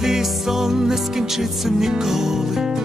твій сон не скінчиться ніколи,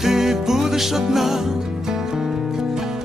ти будеш одна,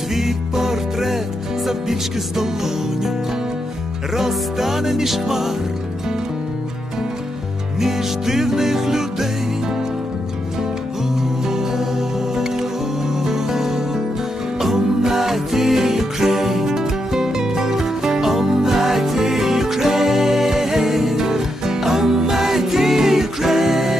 твій портрет завбільшки з долоню розтане між хмар, між дивних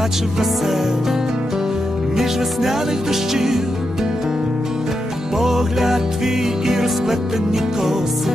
наче весела між весняних дощів, погляд твій і розплетені коси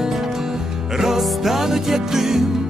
розтануть як дим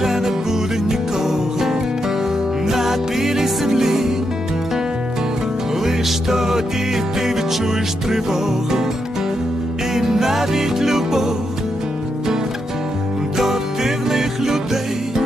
вже не буде нікого. На білій землі, лиш тоді ти відчуєш тривогу. І навіть любов до дивних людей.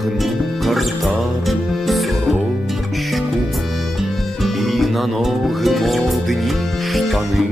Одягну картату сорочку. І на ноги модні штани,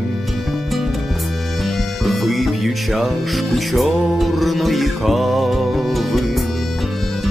вип'ю чашку чорної кави,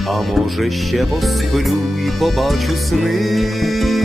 а може ще посплю і побачу сни.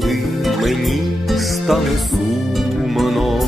Коли мені стане сумно,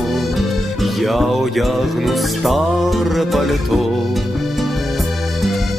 я одягну старе пальто,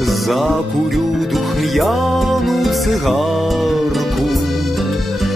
закурю духм'яну цигарку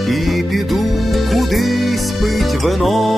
і піду кудись пить вино.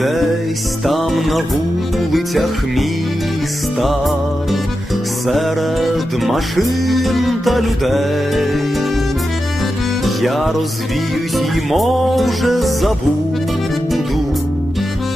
Десь там на вулицях міста, серед машин та людей, я розвіюсь і може забуду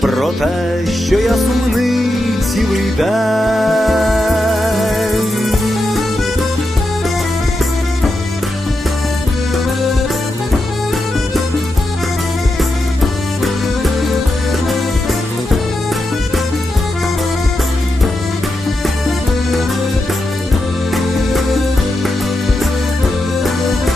про те, що я сумний цілий день.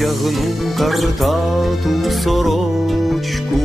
Одягну картату сорочку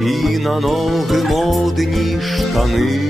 і на ноги модні штани.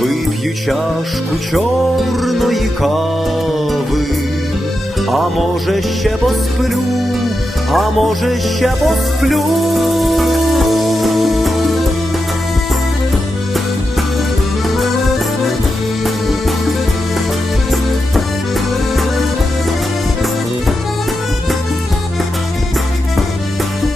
Вип'ю чашку чорної кави, а може ще посплю, а може ще посплю.